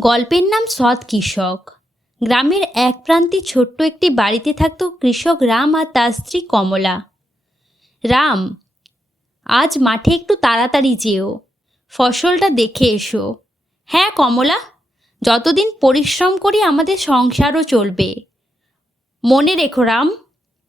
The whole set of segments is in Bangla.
গল্পের নাম সৎ কৃষক। গ্রামের এক প্রান্তে ছোট্ট একটি বাড়িতে থাকত কৃষক রাম আর তার স্ত্রী কমলা। রাম, আজ মাঠে একটু তাড়াতাড়ি যেও। ফসলটা দেখে এসো। হ্যাঁ কমলা, যতদিন পরিশ্রম করি আমাদের সংসারও চলবে। মনে রেখো রাম,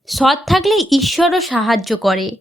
সৎ থাকলে ঈশ্বরও সাহায্য করে।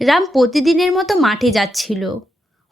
রাম প্রতিদিনের মতো মাঠে যাচ্ছিল।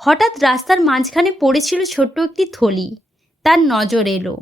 হঠাৎ রাস্তার মাঝখানে পড়েছিল ছোট্ট একটি থলি। তার নজর এলো।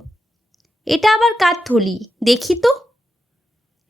এটা আবার কার থলি? দেখি তো।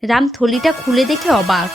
রাম থলিটা খুলে দেখে অবাক।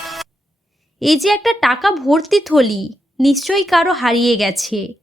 এই যে একটা টাকা ভর্তি থলি, নিশ্চয়ই কারও হারিয়ে গেছে।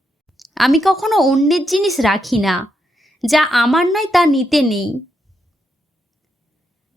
আমি কখনো অন্যের জিনিস রাখি না, যা আমার নয় তা নিতে নেই।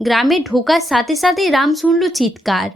গ্রামে ঢোকার সাথে সাথে রাম শুনল চিৎকার।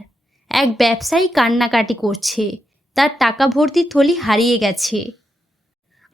এক ব্যবসায়ী কান্নাকাটি করছে। তার টাকা ভর্তি থলি হারিয়ে গেছে।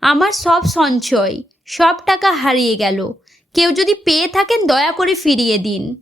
আমার সব সঞ্চয়, সব টাকা হারিয়ে গেল। কেউ যদি পেয়ে থাকেন দয়া করে ফিরিয়ে দিন।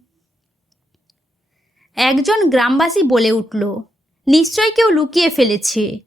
একজন গ্রামবাসী বলে উঠল, নিশ্চয় কেউ লুকিয়ে ফেলেছে।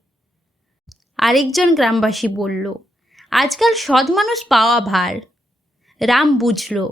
আরেকজন গ্রামবাসী বলল, আজকাল সৎ মানুষ পাওয়া ভার। রাম বুঝল,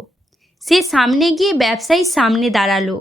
সে সামনে গিয়ে ব্যবসায়ীর সামনে দাঁড়াল।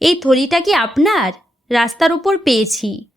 এই থলিটা কি আপনার? রাস্তার ওপর পেয়েছি।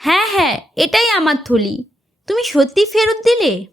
হ্যাঁ হ্যাঁ এটাই আমার থলি। তুমি সত্যি ফেরত দিলে?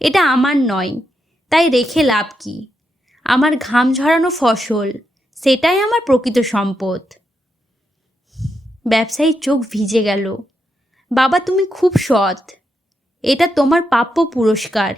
এটা আমার নয়, তাই রেখে লাভ কি? আমার ঘাম ঝরানো ফসল, সেটাই আমার প্রকৃত সম্পদ। ব্যবসায়ীর চোখ ভিজে গেল। বাবা, তুমি খুব সৎ। এটা তোমার প্রাপ্য পুরস্কার।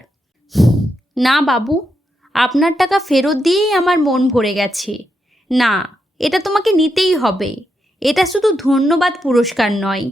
না, বাবু, আপনার টাকা ফেরত দিয়েই আমার মন ভরে গেছে। না, এটা তোমাকে নিতেই হবে। এটা শুধু ধন্যবাদ পুরস্কার নয়।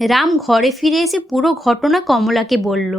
রাম ঘরে ফিরে এসে পুরো ঘটনা কমলাকে বলল,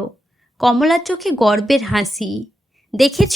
কমলার চোখে গর্বের হাসি। দেখেছ?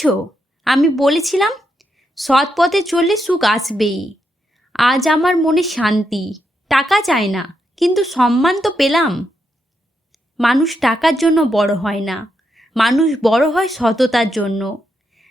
আমি বলেছিলাম সৎ পথে চললে সুখ আসবেই। আজ আমার মনে শান্তি। টাকা চায় না, কিন্তু সম্মান তো পেলাম। মানুষ টাকার জন্য বড় হয় না। মানুষ বড় হয় সততার জন্য।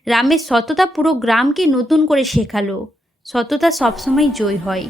রামের সততা পুরো গ্রামকে নতুন করে শেখালো। সততা সবসময় জয় হয়।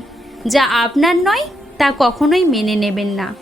যা আপনার নয় তা কখনোই মেনে নেবেন না।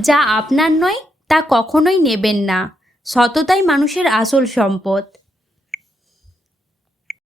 যা আপনার নয়, তা কখনোই নেবেন না। সততাই মানুষের আসল সম্পদ।